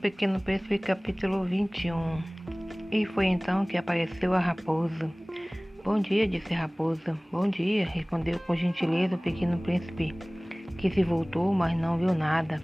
Pequeno Príncipe, capítulo 21 E foi então que apareceu a raposa. Bom dia, disse a raposa. Bom dia, respondeu com gentileza o Pequeno Príncipe, que se voltou, mas não viu nada.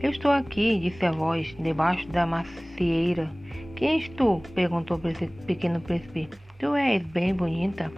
Eu estou aqui, disse a voz, debaixo da macieira. Quem és tu? perguntou o Pequeno Príncipe. Tu és bem bonita.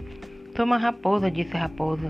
Sou uma raposa, disse a raposa.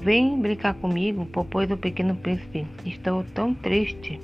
Vem brincar comigo, propôs o Pequeno Príncipe. Estou tão triste.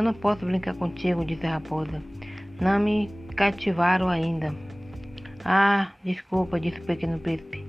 Eu não posso brincar contigo, disse a raposa. Não me cativaram ainda. Ah, desculpa, disse o pequeno príncipe.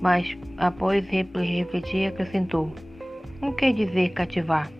Mas, após refletir, acrescentou: O que dizer cativar?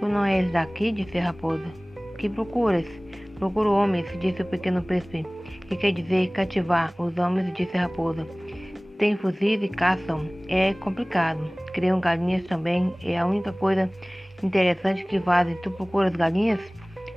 Tu não és daqui, disse a raposa. Que procuras? Procuro homens, disse o pequeno príncipe. Que quer dizer cativar os homens, disse a raposa. Tem fuzis e caçam. É complicado. Criam galinhas também. É a única coisa Interessante que fazem. Tu procuras galinhas?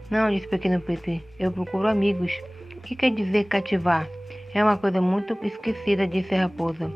Não, disse o pequeno príncipe. Eu procuro amigos. O que quer dizer cativar? É uma coisa muito esquecida, disse a raposa.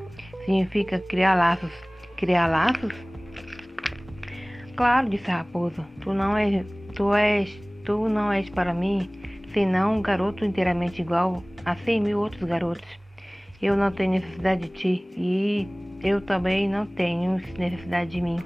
Significa criar laços. Criar laços? Claro, disse a raposa. Tu não és, tu és, tu não és para mim, senão um garoto inteiramente igual a cem mil outros garotos. Eu não tenho necessidade de ti e eu também não tenho necessidade de mim.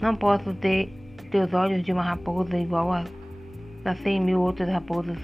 Não posso ter teus olhos de uma raposa igual a, a cem mil outras raposas.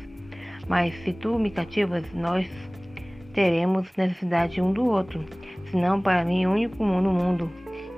Mas se tu me cativas, nós teremos necessidade um do outro. Senão, para mim, único no mundo,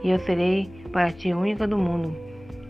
e eu serei para ti única do mundo.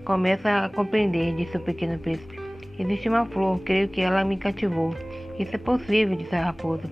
Começa a compreender, disse o pequeno príncipe. Existe uma flor, creio que ela me cativou. Isso é possível, disse a raposa.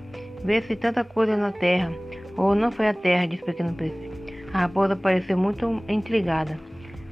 Vê-se tanta coisa na terra. Ou não foi a terra, disse o pequeno príncipe. A raposa pareceu muito intrigada.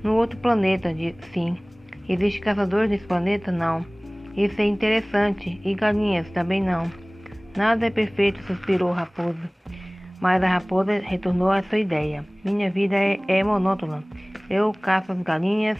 No outro planeta, sim. Existem caçadores nesse planeta? Não. Isso é interessante. E galinhas? Também não. Nada é perfeito, suspirou a raposa. Mas a raposa retornou à sua ideia. Minha vida é, é monótona. Eu caço as galinhas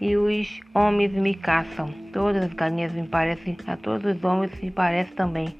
e os homens me caçam. Todas as galinhas me parecem, a todos os homens me parece também.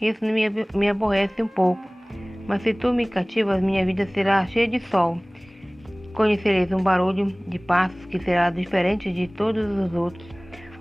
Isso me, me aborrece um pouco. Mas se tu me cativas, minha vida será cheia de sol. Conhecereis um barulho de passos que será diferente de todos os outros.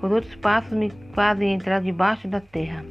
Os outros passos me fazem entrar debaixo da terra.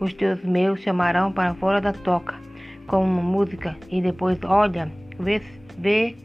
Os teus meus chamarão para fora da toca, com uma música, e depois olha, vê, vê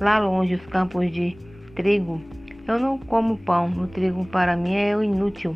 lá longe os campos de trigo. Eu não como pão, o trigo para mim é inútil.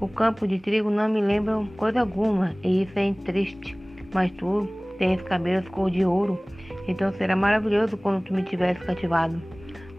O campo de trigo não me lembra coisa alguma, e isso é triste. Mas tu tens cabelos cor de ouro então será maravilhoso quando tu me tiveres cativado.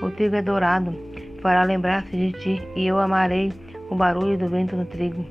O trigo é dourado, fará lembrar-se de ti, e eu amarei o barulho do vento no trigo.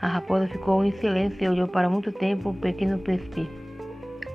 A raposa ficou em silêncio e olhou para muito tempo o pequeno príncipe.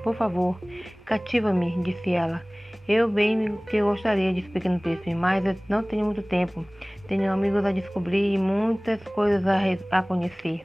Por favor, cativa-me, disse ela. Eu bem que gostaria, disse o pequeno príncipe, mas eu não tenho muito tempo. Tenho amigos a descobrir e muitas coisas a, a conhecer.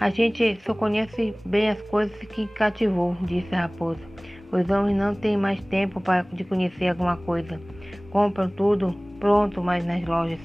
A gente só conhece bem as coisas que cativou, disse a raposa. Os homens não têm mais tempo para de conhecer alguma coisa. Compram tudo pronto mais nas lojas.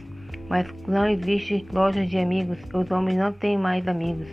Mas não existe lojas de amigos. Os homens não têm mais amigos.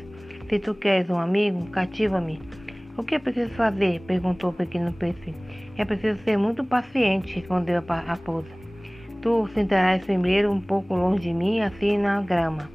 Se tu queres um amigo, cativa-me. O que é preciso fazer? perguntou o pequeno príncipe. É preciso ser muito paciente, respondeu a raposa. Tu sentarás primeiro um pouco longe de mim, assim na grama.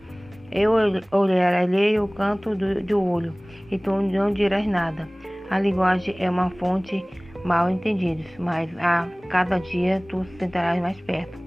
Eu olharei o canto do, do olho, e tu não dirás nada. A linguagem é uma fonte mal entendida, mas a cada dia tu se sentarás mais perto.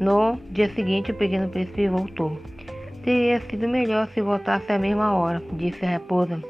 No dia seguinte, o pequeno príncipe voltou. Teria sido melhor se voltasse à mesma hora, disse a raposa.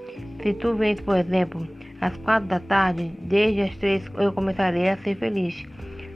Se tu vens, por exemplo, às quatro da tarde, desde as três eu começarei a ser feliz.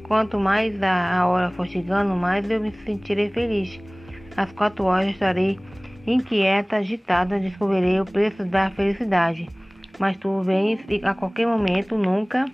Quanto mais a, a hora for chegando, mais eu me sentirei feliz. Às quatro horas estarei inquieta, agitada, descobrirei o preço da felicidade mas tu vens a qualquer momento, nunca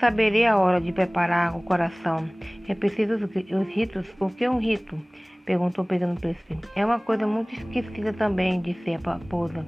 saberei a hora de preparar o coração. É preciso os ritos. Por que um rito? Perguntou pegando príncipe. É uma coisa muito esquecida também, disse a raposa.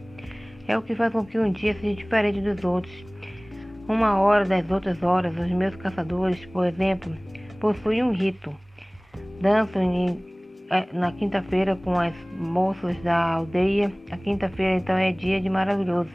É o que faz com que um dia seja diferente dos outros. Uma hora das outras horas, os meus caçadores, por exemplo, possuem um rito. Dançam é, na quinta-feira com as moças da aldeia. A quinta-feira então é dia de maravilhoso.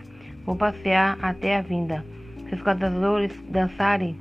Vou passear até a vinda. Se os caçadores dançarem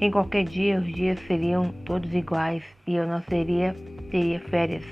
em qualquer dia, os dias seriam todos iguais e eu não seria teria férias.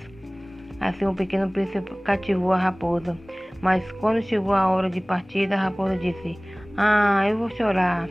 Assim o pequeno príncipe cativou a raposa. Mas quando chegou a hora de partida, a raposa disse: Ah, eu vou chorar.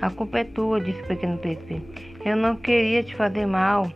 A culpa é tua, disse o pequeno príncipe. Eu não queria te fazer mal,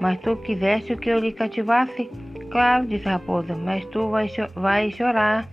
mas tu quiseste que eu lhe cativasse? Claro, disse a raposa, mas tu vai, cho vai chorar,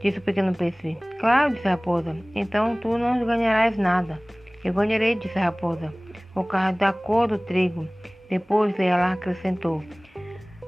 disse o pequeno príncipe. Claro, disse a raposa, então tu não ganharás nada. Eu ganharei, disse a raposa, por causa da cor do trigo. Depois ela acrescentou: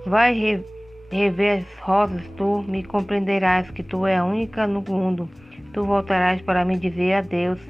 Vai re rever as rosas, tu me compreenderás que tu é a única no mundo. Tu voltarás para me dizer adeus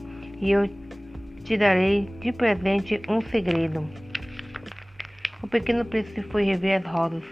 e eu te darei de presente um segredo. O pequeno príncipe foi rever as rosas.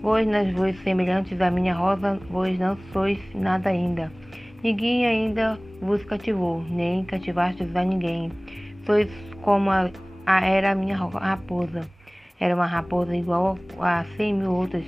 Vós nas voz semelhantes à minha rosa, vós não sois nada ainda. Ninguém ainda vos cativou, nem cativastes a ninguém. Sois como a, a era a minha raposa. Era uma raposa igual a cem mil outras,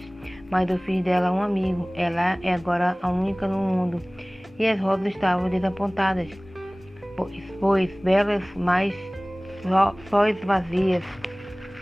mas eu fiz dela um amigo. Ela é agora a única no mundo. E as rosas estavam desapontadas, pois, pois belas, mas só, sóis vazias,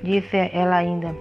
disse ela ainda.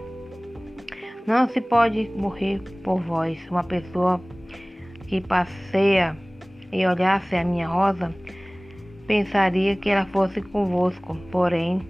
Não se pode morrer por vós. Uma pessoa que passeia e olhasse a minha rosa pensaria que ela fosse convosco. Porém,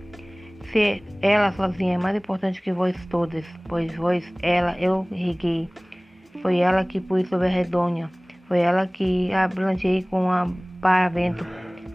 se ela sozinha é mais importante que vós todos, pois vós ela eu reguei. Foi ela que pus sobre a redonha. Foi ela que a plantei com a paravento.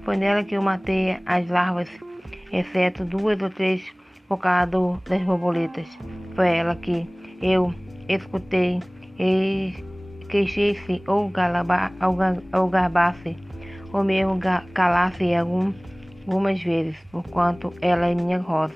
Foi nela que eu matei as larvas, exceto duas ou três causa das borboletas. Foi ela que eu escutei e queixei-se ou, ou garbasse, ou mesmo calasse algum, algumas vezes, porquanto ela é minha rosa.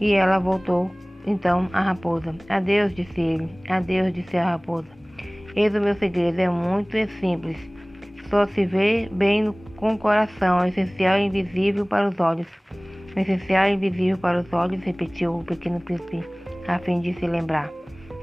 E ela voltou então a raposa. Adeus, disse ele. Adeus, disse a raposa. Eis o meu segredo, é muito simples. Só se vê bem com o coração, é essencial e invisível para os olhos. Essencial e invisível para os olhos, repetiu o pequeno príncipe a fim de se lembrar.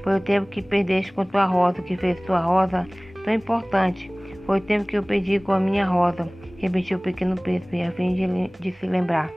Foi o tempo que perdeste com tua rosa, que fez tua rosa tão importante. Foi o tempo que eu perdi com a minha rosa, repetiu o pequeno príncipe, a fim de, de se lembrar.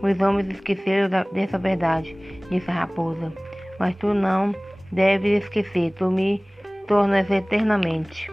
Os homens esqueceram da, dessa verdade, disse a raposa. Mas tu não deves esquecer, tu me tornas eternamente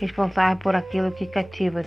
responsável por aquilo que cativas.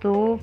Tu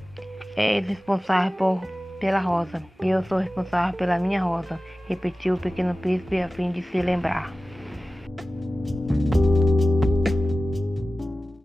és responsável por pela rosa, e eu sou responsável pela minha rosa, repetiu o pequeno príncipe a fim de se lembrar.